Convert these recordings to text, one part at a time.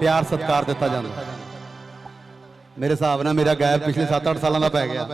ਪਿਆਰ ਸਤਿਕਾਰ ਦਿੱਤਾ ਜਾਂਦਾ। ਮੇਰੇ ਹਿਸਾਬ ਨਾਲ ਮੇਰਾ ਗੈਪ ਪਿਛਲੇ 7-8 ਸਾਲਾਂ ਦਾ ਪੈ ਗਿਆ।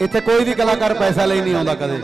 ਇੱਥੇ ਕੋਈ ਵੀ ਕਲਾਕਾਰ ਪੈਸਾ ਲਈ ਨਹੀਂ ਆਉਂਦਾ ਕਦੇ।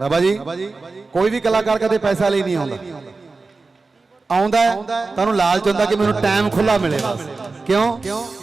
ਬਾਬਾ ਜੀ, ਕੋਈ ਵੀ ਕਲਾਕਾਰ ਕਦੇ ਪੈਸਾ ਲਈ ਨਹੀਂ ਆਉਂਦਾ। ਆਉਂਦਾ ਤੁਹਾਨੂੰ ਲਾਲਚ ਹੁੰਦਾ ਕਿ ਮੈਨੂੰ ਟਾਈਮ ਖੁੱਲਾ ਮਿਲੇ ਬਸ। ਕਿਉਂ?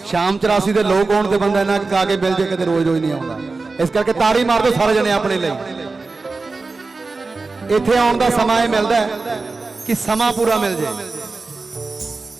ਸ਼ਾਮ 84 ਦੇ ਲੋਕ ਆਉਣ ਤੇ ਬੰਦਾ ਇਹਨਾਂ ਕਾ ਕੇ ਮਿਲ ਜੇ ਕਦੇ ਰੋਜ਼ ਰੋਜ਼ ਨਹੀਂ ਆਉਂਦਾ। ਇਸ ਕਰਕੇ ਤਾੜੀ ਮਾਰ ਦਿਓ ਸਾਰੇ ਜਣੇ ਆਪਣੇ ਲਈ। ਇੱਥੇ ਆਉਣ ਦਾ ਸਮਾਂ ਇਹ ਮਿਲਦਾ ਕਿ ਸਮਾਂ ਪੂਰਾ ਮਿਲ ਜੇ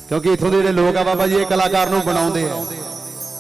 ਕਿਉਂਕਿ ਇੱਥੋਂ ਦੇ ਜਿਹੜੇ ਲੋਕ ਆ ਬਾਬਾ ਜੀ, ਇਹ ਕਲਾਕਾਰ ਨੂੰ ਬਣਾਉਂਦੇ ਆ।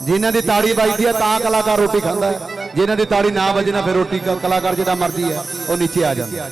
ਜਿਨ੍ਹਾਂ ਦੀ ਤਾੜੀ ਵੱਜਦੀ ਆ, ਤਾਂ ਕਲਾਕਾਰ ਰੋਟੀ ਖਾਂਦਾ ਹੈ। ਜਿਨ੍ਹਾਂ ਦੀ ਤਾੜੀ ਨਾ ਵੱਜੇ ਨਾ ਫਿਰ ਰੋਟੀ ਕਲਾਕਾਰ ਜਿਹਦਾ ਮਰਜ਼ੀ ਆ, ਉਹ ਨੀਚੇ ਆ ਜਾਂਦਾ।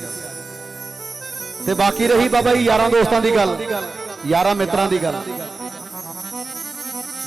ਤੇ ਬਾਕੀ ਰਹੀ ਬਾਬਾ ਜੀ ਯਾਰਾਂ ਦੋਸਤਾਂ ਦੀ ਗੱਲ, ਯਾਰਾਂ ਮਿੱਤਰਾਂ ਦੀ ਗੱਲ।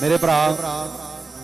ਮੇਰੇ ਭਰਾ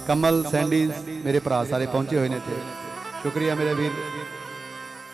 ਕਮਲ ਸੈਂਡੀ, ਮੇਰੇ ਭਰਾ ਸਾਰੇ ਪਹੁੰਚੇ ਹੋਏ ਨੇ ਇੱਥੇ। ਸ਼ੁਕਰੀਆ ਮੇਰੇ ਵੀਰ।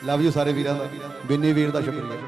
ਲਵ ਯੂ ਸਾਰੇ ਵੀਰਾਂ ਦਾ। ਬਿੰਨੀ ਵੀਰ ਦਾ ਸ਼ੁਕਰੀਆ।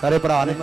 ਸਾਰੇ ਭਰਾ ਨੇ।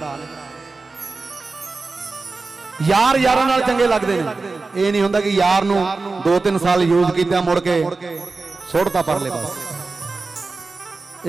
ਯਾਰ ਯਾਰਾਂ ਨਾਲ ਚੰਗੇ ਲੱਗਦੇ ਨੇ। ਇਹ ਨਹੀਂ ਹੁੰਦਾ ਕਿ ਯਾਰ ਨੂੰ 2-3 ਸਾਲ ਯੂਜ਼ ਕੀਤਾ, ਮੁੜ ਕੇ ਸੁੱਟਤਾ ਪਰਲੇ ਪਾਸੇ।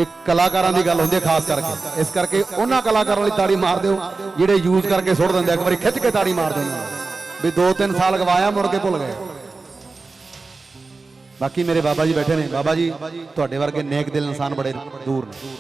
ਇੱਕ ਕਲਾਕਾਰਾਂ ਦੀ ਗੱਲ ਹੁੰਦੀ ਹੈ ਖਾਸ ਕਰਕੇ। ਇਸ ਕਰਕੇ ਉਹਨਾਂ ਕਲਾਕਾਰਾਂ ਲਈ ਤਾੜੀ ਮਾਰ ਦਿਓ, ਜਿਹੜੇ ਯੂਜ਼ ਕਰਕੇ ਸੁੱਟ ਦਿੰਦੇ ਆ। ਇੱਕ ਵਾਰੀ ਖਿੱਚ ਕੇ ਤਾੜੀ ਮਾਰ ਦਿੰਦੇ ਵੀ 2-3 ਸਾਲ ਗਵਾਇਆ, ਮੁੜ ਕੇ ਭੁੱਲ ਗਏ। ਬਾਕੀ ਮੇਰੇ ਬਾਬਾ ਜੀ ਬੈਠੇ ਨੇ। ਬਾਬਾ ਜੀ, ਤੁਹਾਡੇ ਵਰਗੇ ਨੇਕ ਦਿਲ ਇਨਸਾਨ ਬੜੇ ਦੂਰ ਨੇ।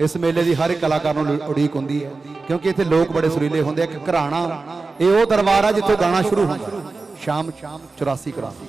ਇਸ ਮੇਲੇ ਦੀ ਹਰ ਇੱਕ ਕਲਾਕਾਰ ਨੂੰ ਉਡੀਕ ਹੁੰਦੀ ਹੈ। ਕਿਉਂਕਿ ਇੱਥੇ ਲੋਕ ਬੜੇ ਸੁਰੀਲੇ ਹੁੰਦੇ ਆ ਕਿ ਘਰਾਣਾ, ਇਹ ਉਹ ਦਰਬਾਰ ਆ ਜਿੱਥੋਂ ਗਾਣਾ ਸ਼ੁਰੂ ਹੁੰਦਾ। ਸ਼ਾਮ 84 ਕਰਾਸੀ।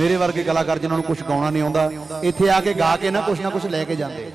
ਮੇਰੇ ਵਰਗੇ ਕਲਾਕਾਰ ਜਿਨ੍ਹਾਂ ਨੂੰ ਕੁਝ ਗਾਉਣਾ ਨਹੀਂ ਆਉਂਦਾ, ਇੱਥੇ ਆ ਕੇ ਗਾ ਕੇ ਨਾ ਕੁਝ ਨਾ ਕੁਝ ਲੈ ਕੇ ਜਾਂਦੇ।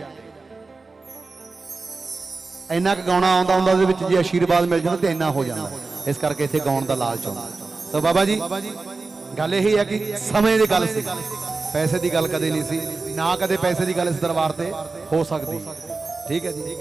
ਇੰਨਾ ਕੁ ਗਾਉਣਾ ਆਉਂਦਾ ਹੁੰਦਾ ਉਹਦੇ ਵਿੱਚ ਜੇ ਆਸ਼ੀਰਵਾਦ ਮਿਲ ਜਾਂਦਾ ਤੇ ਇੰਨਾ ਹੋ ਜਾਂਦਾ। ਇਸ ਕਰਕੇ ਇੱਥੇ ਗਾਉਣ ਦਾ ਲਾਲਚ ਹੁੰਦਾ। ਤਾਂ ਬਾਬਾ ਜੀ, ਗੱਲ ਇਹ ਹੈ ਕਿ ਸਮੇਂ ਦੀ ਗੱਲ ਸੀ। ਪੈਸੇ ਦੀ ਗੱਲ ਕਦੇ ਨਹੀਂ ਸੀ। ਨਾ ਕਦੇ ਪੈਸੇ ਦੀ ਗੱਲ ਇਸ ਦਰਬਾਰ ਤੇ ਹੋ ਸਕਦੀ। ਠੀਕ ਹੈ ਜੀ।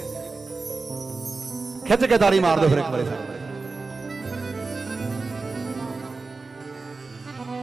ਖਿੱਚ ਕੇ ਤਾੜੀ ਮਾਰ ਦਿਓ ਫਿਰ ਇੱਕ ਵਾਰੀ